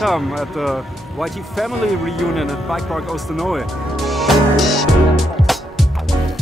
welcome at the YT family reunion at Bike Park Osternohe.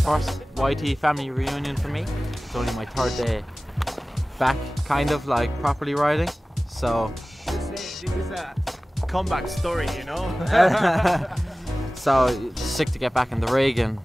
First YT family reunion for me. It's only my third day back, kind of like properly riding. So. This is a comeback story, you know? so sick to get back in the rig and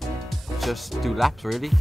just do laps really.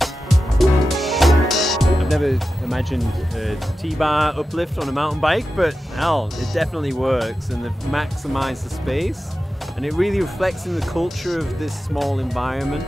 I've never imagined a T-bar uplift on a mountain bike, but hell, it definitely works and they've maximised the space and it really reflects in the culture of this small environment.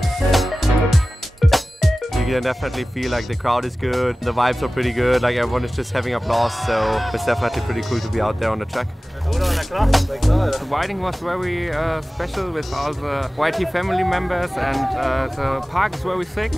You can definitely feel like the crowd is good, the vibes are pretty good, like everyone is just having a blast, so it's definitely pretty cool to be out there on the track. The riding was very uh, special with all the YT family members and uh, the park is very sick.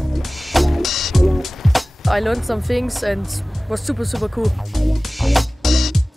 I learned some things and was super super cool.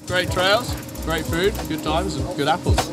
Great trails, great food, good times and good apples.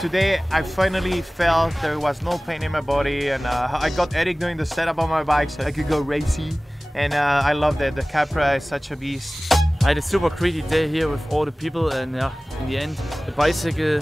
Today I finally felt there was no pain in my body and uh, I got Eric doing the setup on my bike so I could go racy and uh, I love that the Capra is such a beast. I had a super crazy day here with all the people and yeah, in the end the bicycle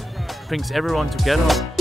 brings everyone together.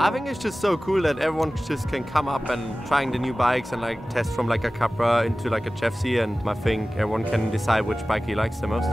I think it's just so cool that everyone just can come up and trying the new bikes and like test from like a Capra into like a Jeffsy and I think everyone can decide which bike he likes the most.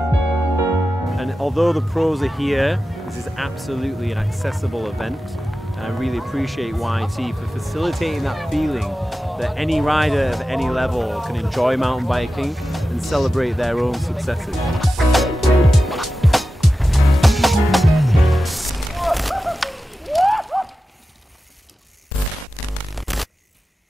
And although the pros are here, this is absolutely an accessible event. And I really appreciate YT for facilitating that feeling that any rider of any level can enjoy mountain biking and celebrate their own successes.